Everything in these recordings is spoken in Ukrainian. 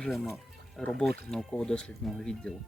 продовжуємо роботу науково-дослідного відділу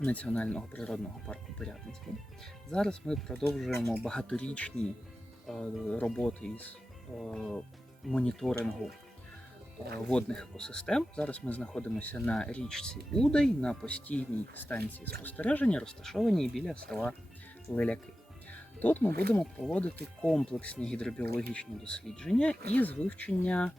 Національного природного парку Порядницький. Зараз ми продовжуємо багаторічні е, роботи із е, моніторингу е, водних екосистем. Зараз ми знаходимося на річці Удай на постійній станції спостереження, розташованій біля села Леляки. Тут ми будемо проводити комплексні гідробіологічні дослідження із вивчення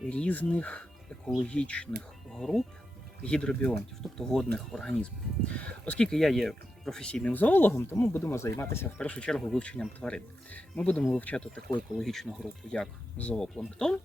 різних екологічних груп гідробіонтів, тобто водних організмів. Оскільки я є професійним зоологом, тому будемо займатися в першу чергу вивченням тварин. Ми будемо вивчати таку екологічну групу, як зоопланктон,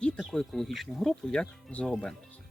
і таку екологічну групу, як зообентус.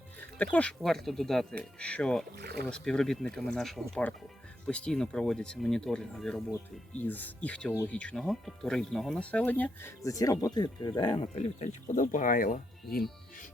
Також варто додати, що е, співробітниками нашого парку постійно проводяться моніторингові роботи із іхтіологічного, тобто рибного населення. За ці роботи відповідає Анатолій Віталійович Подобайло. Він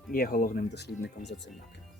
є головним дослідником за цим напрямком.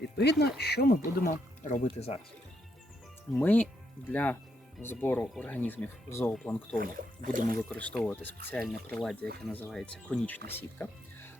Відповідно, що ми будемо робити зараз? Ми для збору організмів зоопланктону будемо використовувати спеціальне приладдя, яке називається конічна сітка.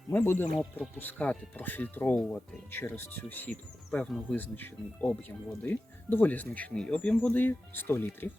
Ми будемо пропускати, профільтровувати через цю сітку певно визначений об'єм води, доволі значний об'єм води 100 літрів.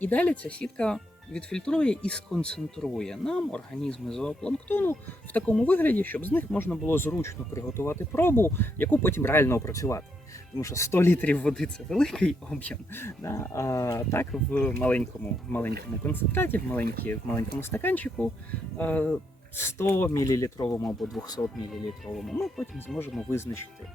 І далі ця сітка відфільтрує і сконцентрує нам організми зоопланктону в такому вигляді, щоб з них можна було зручно приготувати пробу, яку потім реально опрацювати. Тому що 100 літрів води це великий об'єм. Да? А так в маленькому, в маленькому концентраті, в, в маленькому стаканчику. е, 100 мл або 200 мл ми потім зможемо визначити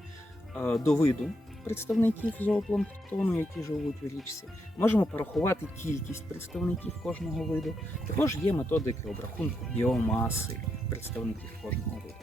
е, до виду представників зоопланктону, які живуть у річці. Можемо порахувати кількість представників кожного виду. Також є методики обрахунку біомаси представників кожного виду.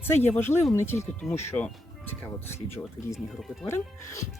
Це є важливим не тільки тому, що цікаво досліджувати різні групи тварин,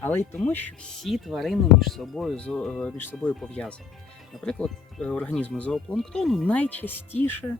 але й тому, що всі тварини між собою е, між собою пов'язані. Наприклад, е, організми зоопланктону найчастіше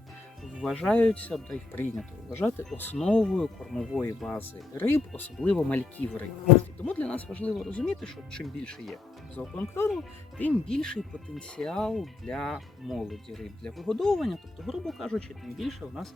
вважаються, та й прийнято вважати основою кормової бази риб, особливо мальків риб. Тому для нас важливо розуміти, що чим більше є зоопланктону, тим більший потенціал для молоді риб для вигодовування. Тобто, грубо кажучи, тим більше в нас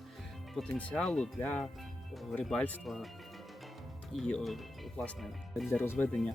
потенціалу для рибальства і власне для розведення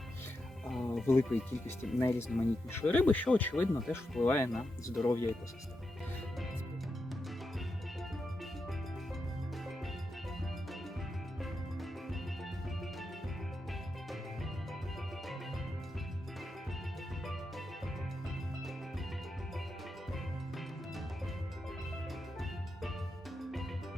великої кількості найрізноманітнішої риби, що очевидно теж впливає на здоров'я екосистеми.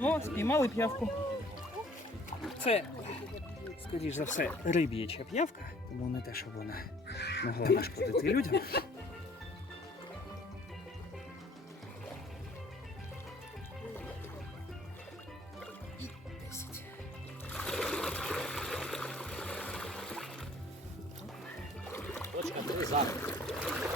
О, спіймали п'явку. Це, скоріш за все, риб'яча п'явка, тому не те, щоб вона могла нашкодити людям.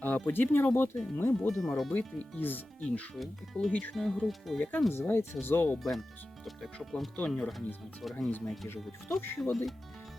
А Подібні роботи ми будемо робити із іншою екологічною групою, яка називається зообентус. Тобто, якщо планктонні організми це організми, які живуть в товщі води,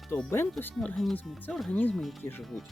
то бентусні організми це організми, які живуть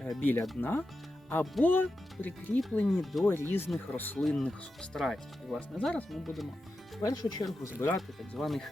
е, біля дна або прикріплені до різних рослинних субстратів. І власне зараз ми будемо в першу чергу збирати так званих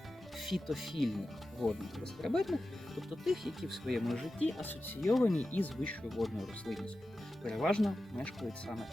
фітофільних водних безхребетних, тобто тих, які в своєму житті асоційовані із вищою водною рослинністю переважно мешкають саме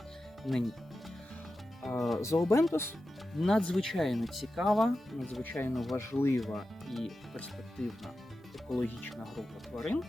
на ній. Зообентос надзвичайно цікава, надзвичайно важлива і перспективна екологічна група тварин,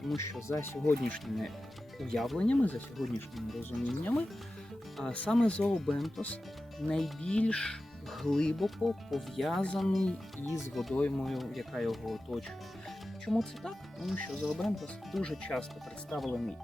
тому що за сьогоднішніми уявленнями, за сьогоднішніми розуміннями, саме зообентос найбільш глибоко пов'язаний із водоймою, яка його оточує. Чому це так? Тому що зообентос дуже часто представлений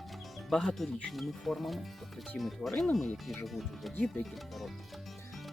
багаторічними формами, тобто тими тваринами, які живуть у воді декілька років.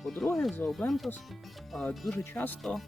По-друге, зообентос дуже часто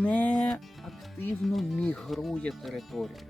не активно мігрує територією.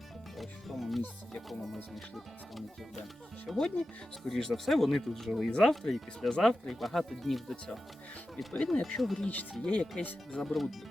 В тому місці, в якому ми знайшли представників бентосу сьогодні, скоріш за все, вони тут жили і завтра, і післязавтра, і багато днів до цього. Відповідно, якщо в річці є якесь забруднення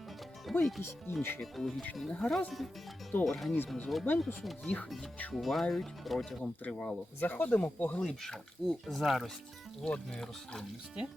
або якісь інші екологічні негаразди, то організми зообентусу їх відчувають протягом тривалого. Заходимо поглибше у зарості водної рослинності,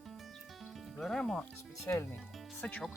беремо спеціальний сачок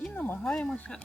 і намагаємося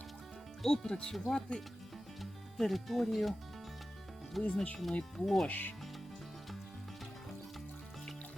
опрацювати територію визначеної площі.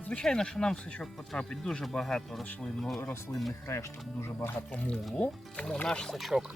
Звичайно, що нам в сачок потрапить дуже багато рослин, рослинних решток, дуже багато мулу. Тому наш сачок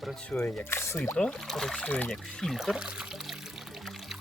працює як сито, працює як фільтр.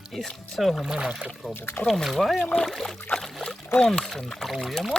Після цього ми нашу пробу промиваємо, концентруємо.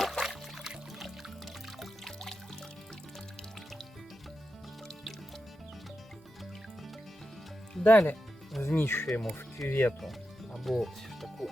Далі вміщуємо в кювету або в таку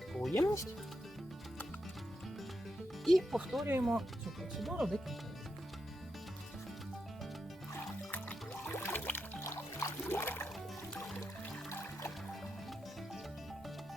таку ємність і повторюємо цю процедуру декілька разів.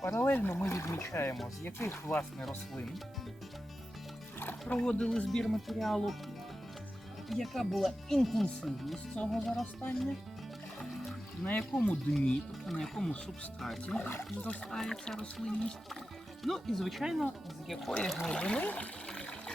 Паралельно ми відмічаємо, з яких власне рослин проводили збір матеріалу, яка була інтенсивність цього заростання, на якому дні, тобто на якому субстраті зростає ця рослинність. Ну і, звичайно, з якої глибини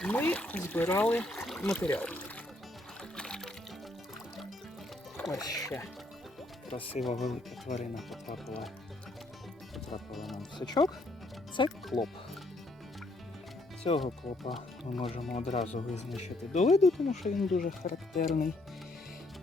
ми збирали матеріал. Ось ще красива велика тварина потрапила, потрапила нам в сачок. Це клоп. Цього клопа ми можемо одразу визначити до виду, тому що він дуже характерний.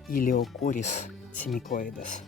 Іліокоріс цімікоїдес.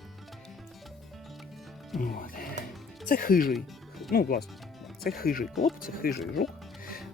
Це хижий. Ну, власне, це хижий клоп, це хижий жук.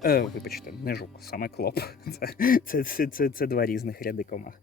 Е, вибачте, не жук, саме клоп. Це, це, це, це, це два різних ряди комах.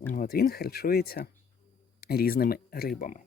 От, він харчується різними рибами.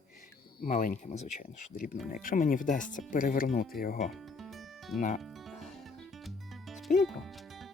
Маленькими, звичайно, що дрібними. Якщо мені вдасться перевернути його на спинку,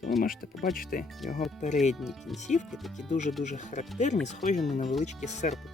то ви можете побачити його передні кінцівки, такі дуже-дуже характерні, схожі на невеличкі серпики.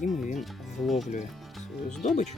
Їми він вловлює свою здобич.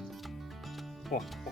О, о.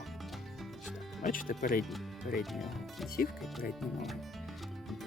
Бачите, передні, передні кінцівки, передні ноги.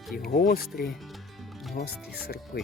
Такі гострі, гострі серпи,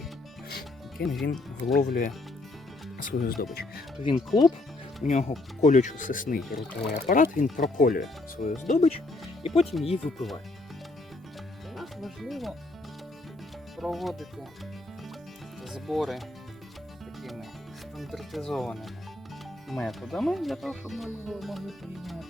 якими він вловлює свою здобич. Він клоп, у нього колючо-сисний ротовий апарат, він проколює свою здобич і потім її випиває. Для нас важливо проводити збори такими стандартизованими методами для того, щоб ми могли- могли порівняти.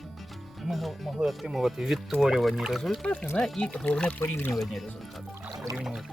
Ми могли отримувати відтворювані результати на і головне порівнювані результати. Порівнювати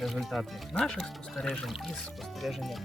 результати наших спостережень із спостереженням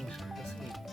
інших дослідників.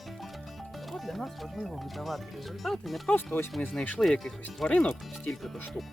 Тому для нас важливо видавати результати не просто ось ми знайшли якихось тваринок, стільки-то штук,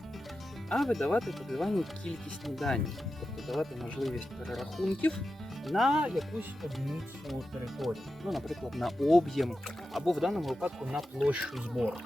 а видавати так кількісні дані, тобто давати можливість перерахунків на якусь одиницю території, ну, наприклад, на об'єм, або в даному випадку на площу збору.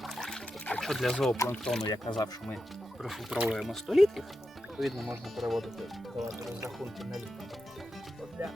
Тобто, якщо для зоопланктону я казав, що ми профільтровуємо 100 літрів, відповідно можна переводити розрахунки на літр. Для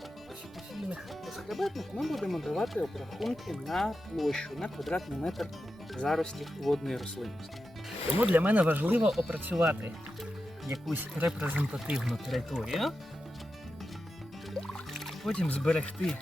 безхребетних ми будемо давати обрахунки на площу, на квадратний метр заростів водної рослинності. Тому для мене важливо опрацювати якусь репрезентативну територію, потім зберегти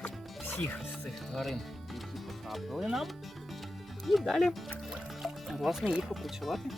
всіх з цих тварин, які потрапили нам, і далі, власне, їх опрацювати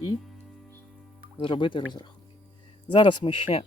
і зробити розрахунки. Зараз ми ще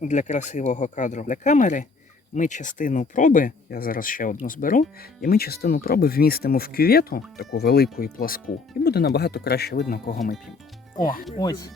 для красивого кадру для камери. Ми частину проби, я зараз ще одну зберу, і ми частину проби вмістимо в кювету, таку велику і пласку, і буде набагато краще видно, кого ми п'ємо. О, ось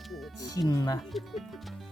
цінна,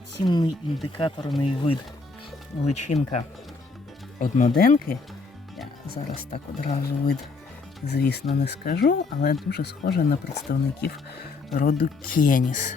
цінний індикаторний вид личинка одноденки. Я зараз так одразу вид, звісно, не скажу, але дуже схоже на представників роду Кеніс.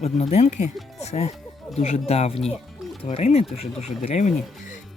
Одноденки це дуже давні тварини, дуже-дуже древні.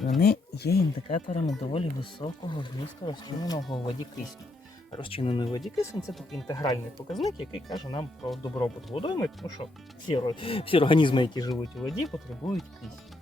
Вони є індикаторами доволі високого вмісту розчиненого у воді кисню. розчиненої воді це такий інтегральний показник, який каже нам про добробут водойми, тому що всі, всі організми, які живуть у воді, потребують кисню.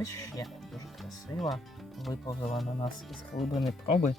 Ось ще дуже красива виповзала на нас із глибини проби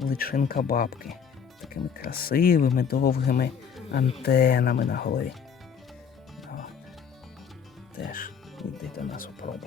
личинка бабки. Такими красивими, довгими антенами на голові. От. Теж йди до нас у пробу.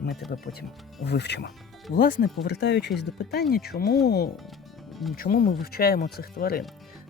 Ми тебе потім вивчимо. Власне, повертаючись до питання, чому, чому ми вивчаємо цих тварин?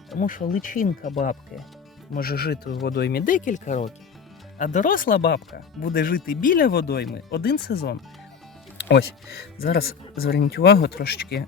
Тому що личинка бабки може жити у водоймі декілька років, а доросла бабка буде жити біля водойми один сезон. Ось, зараз зверніть увагу, трошечки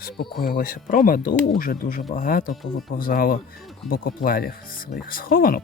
спокоїлася проба, дуже-дуже багато повиповзало бокоплавів з своїх схованок,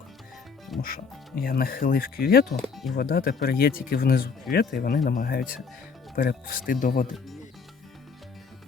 тому що я нахилив кювету, і вода тепер є тільки внизу кювети, і вони намагаються переповзти до води.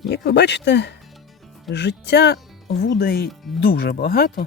Як ви бачите, життя в дуже багато.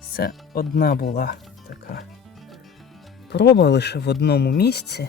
Це одна була така проба лише в одному місці,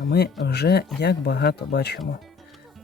а ми вже як багато бачимо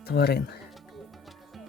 тварин.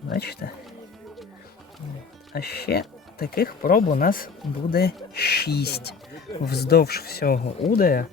Бачите? А ще таких проб у нас буде 6 вздовж всього Удая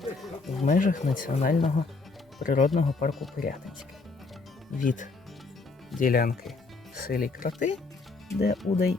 в межах національного природного парку Пирятинський. Від ділянки в селі Крати, де Удай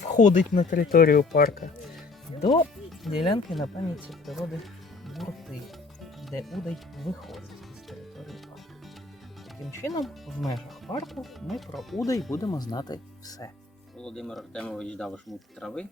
входить на територію парка, до ділянки на пам'яті природи Бурти, де Удай виходить з території парку. Таким чином, в межах парку ми про Удай будемо знати все. Володимир Артемович дав шмут трави.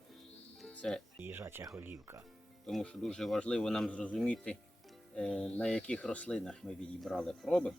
Це їжача голівка. Тому що дуже важливо нам зрозуміти, е, на яких рослинах ми відібрали проби,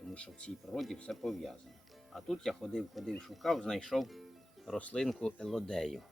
тому що в цій природі все пов'язано. А тут я ходив, ходив, шукав, знайшов рослинку елодею.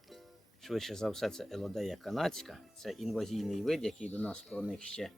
Швидше за все, це елодея канадська. Це інвазійний вид, який до нас проник ще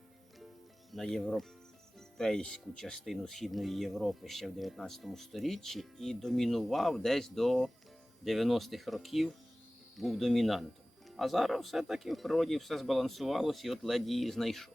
на європейську частину Східної Європи ще в 19 сторіччі і домінував десь до 90-х років, був домінантом. А зараз все-таки в природі все збалансувалося і от ледь її знайшов.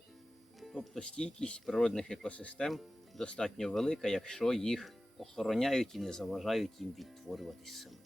Тобто стійкість природних екосистем достатньо велика, якщо їх охороняють і не заважають їм відтворюватись самим.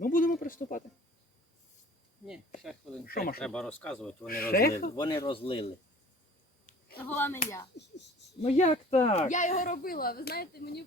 Ну, будемо приступати. Ні, ще хвилин. Що, Маша? треба розказувати, вони Ще розлили. Вони розлили. Це була не я. Ну як так? Я його робила, ви знаєте, мені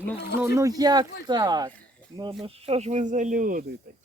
Ну, ну, ну як так? Ну, ну що ж ви за люди такі?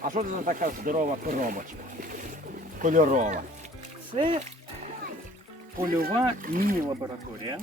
А що це за така здорова коробочка? Кольорова. Це польова міні-лабораторія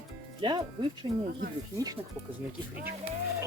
для вивчення гідрохімічних показників річки.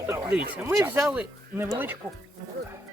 Тобто, дивіться, ми взяли невеличку,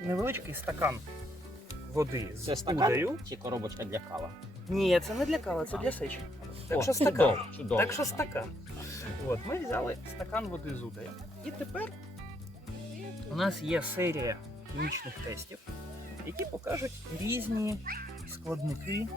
невеличкий стакан води з Це стакан удаю. чи коробочка для кава? Ні, це не для кави, це для сечі. Так О, що стакан. Чудово, чудово. Так що стакан. От, ми взяли стакан води з удаю. І тепер у нас є серія хімічних тестів, які покажуть різні складники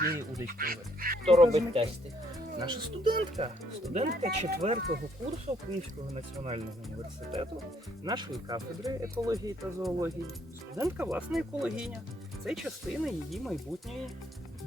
цієї удочки. Хто робить тести? Наша студентка, студентка четвертого курсу Київського національного університету, нашої кафедри екології та зоології, студентка власне екологиня. Це частина її майбутньої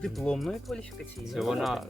дипломної кваліфікаційної. Це вона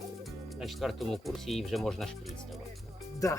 на четвертому курсі їй вже можна шприц давати. Да.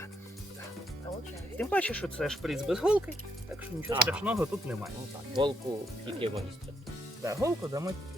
Тим паче, що це шприц без голки, так що нічого Ага. страшного тут немає. Ну так, голку тільки магістр. Да, голку дамо тільки.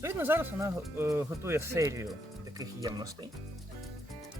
Відповідно, зараз вона е, готує серію таких ємностей,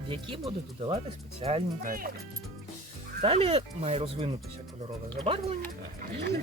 в які будуть додавати спеціальні речі. Далі має розвинутися кольорове забарвлення, і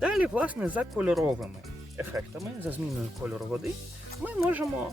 далі, власне, за кольоровими ефектами, за зміною кольору води, ми можемо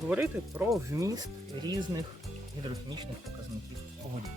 говорити про вміст різних гідрохімічних показників воді.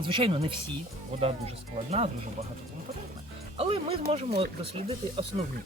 Звичайно, не всі, вода дуже складна, дуже багатокомпонентна, але ми зможемо дослідити основні.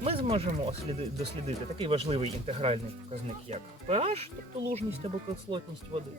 Ми зможемо дослідити такий важливий інтегральний показник, як pH, тобто лужність або кислотність води.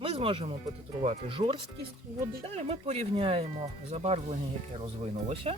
Ми зможемо потитрувати жорсткість води. Далі ми порівняємо забарвлення, яке розвинулося,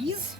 із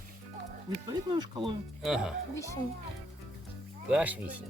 відповідною шкалою. Ага, вісім. pH 8.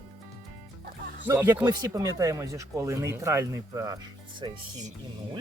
Ну, як ми всі пам'ятаємо зі школи, нейтральний pH це 7 і 0.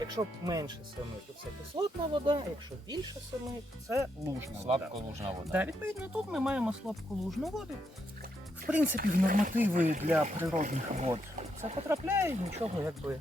Якщо менше 7, то це кислотна вода, якщо більше 7, то це лужна вода. Слабколужна вода. Да, відповідно, тут ми маємо слабколужну воду. В принципі, в нормативи для природних вод це потрапляє, нічого якби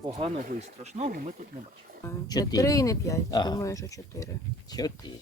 поганого і страшного ми тут не бачимо. Не Чотири. три і не п'ять. Ага. Думаю, що чотири. Чотири.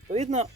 Відповідно,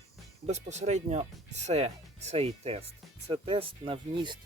безпосередньо це, цей тест це тест на вміст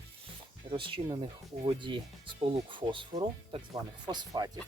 розчинених у воді сполук фосфору, так званих фосфатів.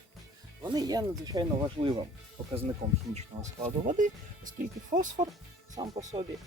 Вони є надзвичайно важливим показником хімічного складу води, оскільки фосфор сам по собі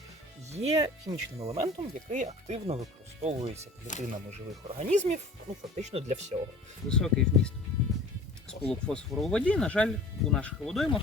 є хімічним елементом, який активно використовується клітинами живих організмів, ну фактично для всього. Високий вміст сполук фосфору у воді, на жаль, у наших водоймах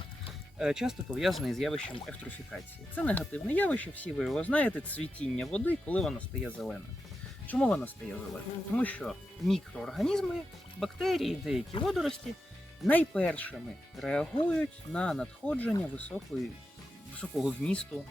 е, часто пов'язаний з явищем ефтрофікації. Це негативне явище, всі ви його знаєте, цвітіння води, коли вона стає зеленою. Чому вона стає зеленою? Тому що мікроорганізми, бактерії, деякі водорості найпершими реагують на надходження високої, високого вмісту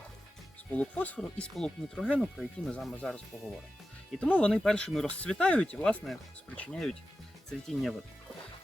сполук фосфору і сполук нітрогену, про які ми з вами зараз поговоримо. І тому вони першими розцвітають і, власне, спричиняють цвітіння води.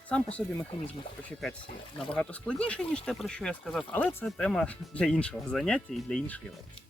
Сам по собі механізм ефтрофікації набагато складніший, ніж те, про що я сказав, але це тема для іншого заняття і для іншої лекції.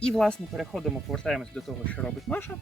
І, власне, переходимо, повертаємось до того, що робить Маша.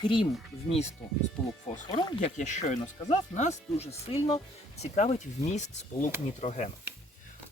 Крім вмісту сполук фосфору, як я щойно сказав, нас дуже сильно цікавить вміст сполук нітрогену.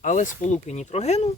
Але сполуки нітрогену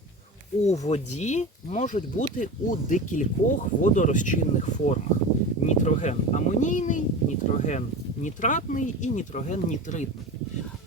у воді можуть бути у декількох водорозчинних формах: нітроген амонійний, нітроген нітратний і нітроген нітритний.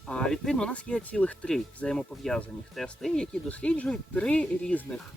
А відповідно, у нас є цілих три взаємопов'язаних тести, які досліджують три різних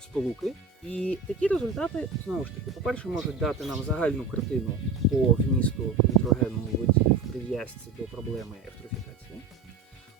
сполуки. І такі результати, знову ж таки, по-перше, можуть дати нам загальну картину по вмісту нітрогену у воді в прив'язці до проблеми ефтрофікації.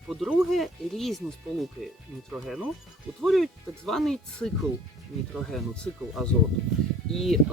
По-друге, різні сполуки нітрогену утворюють так званий цикл нітрогену, цикл азоту. І е,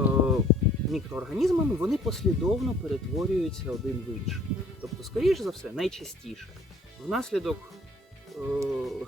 мікроорганізмами вони послідовно перетворюються один в інший. Тобто, скоріш за все, найчастіше внаслідок е,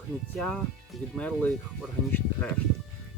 гниття відмерлих органічних решток,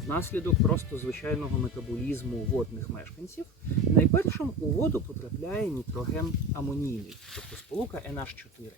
внаслідок просто звичайного метаболізму водних мешканців, найпершим у воду потрапляє нітроген амонійний, тобто сполука NH4.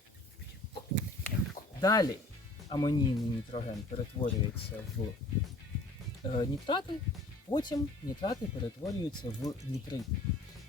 Далі амонійний нітроген перетворюється в е, нітрати, потім нітрати перетворюються в нітрити.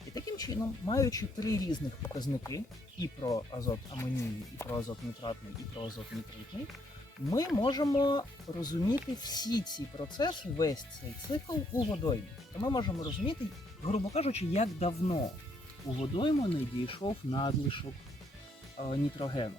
І таким чином, маючи три різних показники і про азот амонійний, і про азот нітратний, і про азот нітритний, ми можемо розуміти всі ці процеси, весь цей цикл у водоймі. Ми можемо розуміти, грубо кажучи, як давно у водойму не дійшов надлишок е, нітрогену,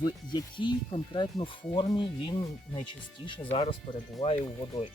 в якій конкретно формі він найчастіше зараз перебуває у водоймі.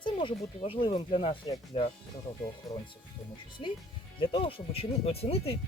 Це може бути важливим для нас, як для природоохоронців, в тому числі, для того, щоб оцінити,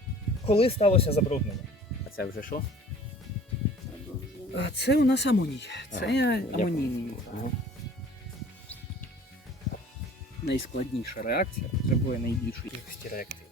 коли сталося забруднення. А це вже що? А, Це у нас амоній. Це Ага, амонійний нітрат. Ага. Найскладніша реакція потребує найбільшої кількості реактивів.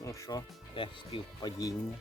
Ну що, співпадіння?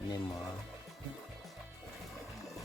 Нема.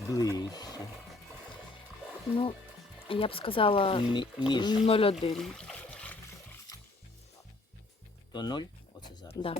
Ближче. Ну, я б сказала Ні- Ніж 0,1. То ноль. Оце зараз. Да.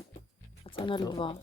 А це 0,2.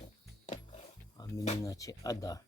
А мені наче. А да.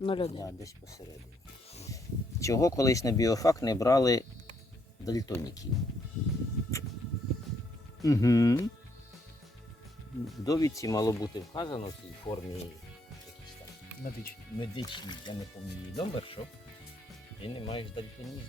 0,1. Да, десь посередині. Чого колись на біофак не брали дальтоніків? Угу. В довідці мало бути вказано в цій формі якісь там Медичні. медичні, я не пам'ятаю її номер, що ти не маєш дальтонізму.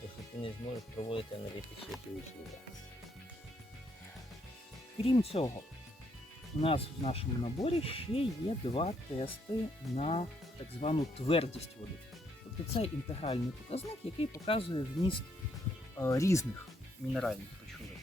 Тобто ти не зможеш проводити аналітичні реакції. Крім цього, у нас в нашому наборі ще є два тести на так звану твердість води. Тобто це інтегральний показник, який показує вміст е, різних мінеральних речовин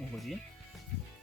у воді.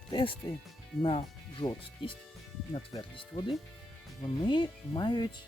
Тести на жорсткість, на твердість води, вони мають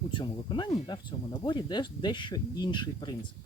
у цьому виконанні, да, в цьому наборі дещо інший принцип.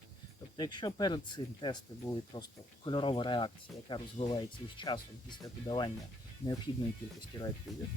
Тобто, якщо перед цим тести були просто кольорова реакція, яка розвивається із часом після додавання необхідної кількості реактивів,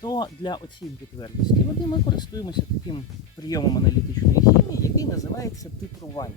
то для оцінки твердості води ми користуємося таким прийомом аналітичної хімії, який називається титрування.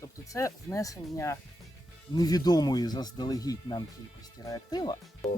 Тобто це внесення невідомої заздалегідь нам кількості реактива,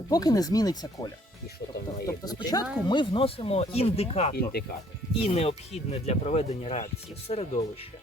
поки не зміниться колір. І що Тобто, має тобто спочатку ми вносимо індикатор індикатор. і необхідне для проведення реакції середовище.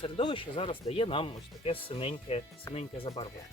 Середовище зараз дає нам ось таке синеньке, синеньке забарвлення.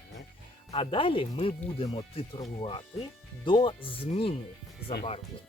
А далі ми будемо титрувати до зміни забарвлення.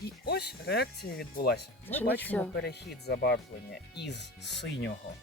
І ось реакція відбулася. Ми Що бачимо це? перехід забарвлення із синього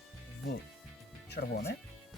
в червоне.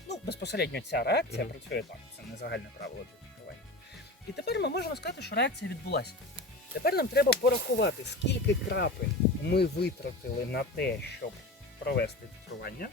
Ну, безпосередньо ця реакція Мгм. працює так. Це не загальне правило титрування. І тепер ми можемо сказати, що реакція відбулася. Тепер нам треба порахувати, скільки крапель ми витратили на те, щоб провести титрування.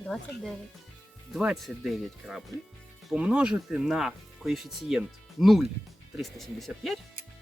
29. 29 крапель помножити на коефіцієнт 0,375,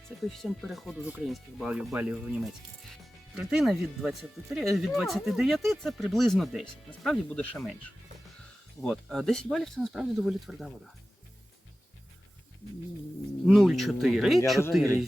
це коефіцієнт переходу з українських балів, балів в німецькі. Третина від 23, від 29 це приблизно 10. Насправді буде ще менше. От. 10 балів це насправді доволі тверда вода. 0,4, Я 4,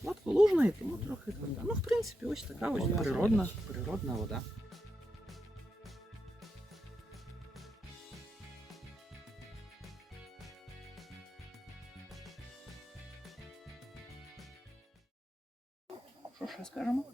тверда. Сладколужна і тому трохи тверда. Ну, в принципі, ось така ось Ой, природна, природна вода. Що ще скажемо?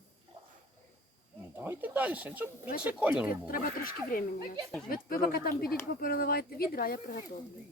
Ну, давайте далі, щоб Ви більше ще кольору тільки було. треба трошки времени. на це. Ви, ви поки там підіть попереливайте відра, а я приготовлю.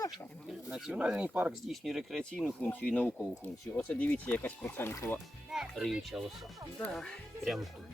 Хорошо. Національний парк здійснює рекреаційну функцію і наукову функцію. Оце дивіться, якась процентова риюча лоса. Да. Прямо тут.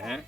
Ага.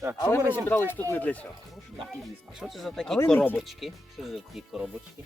Так, Але ми зібрались тут не для цього. Так, і. Що це за такі Але не коробочки? Що це за такі коробочки?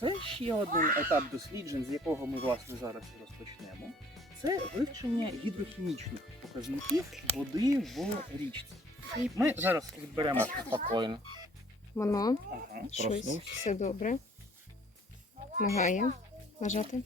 Це ще один етап досліджень, з якого ми власне зараз і розпочнемо. Це вивчення гідрохімічних показників води в річці. Ми зараз відберемо. Спокійно. Воно Ага. щось Проснувся. все добре. Мигає. Нажати.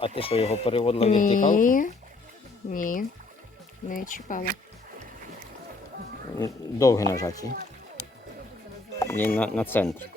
А ти що, його переводила в вертикал? Ні. Ні. Не чіпала. Довге нажаті. Ні, на, на центр.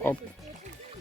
Оп,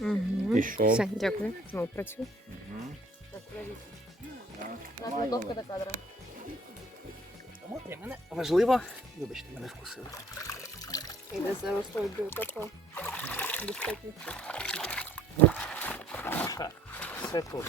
Угу. пішов. Все, дякую. Знову працюю. Підготовка до кадра. Тому для мене важливо. Вибачте, мене вкусили. Іде зараз підготовка. Достатньо. Так, все тут.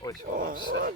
Ось воно все.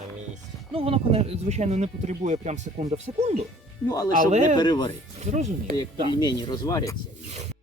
На місці. Ну, воно, звичайно, не потребує прям секунда в секунду. Ну, але, щоб не переварити. Зрозуміло. Як пельмені розваряться. і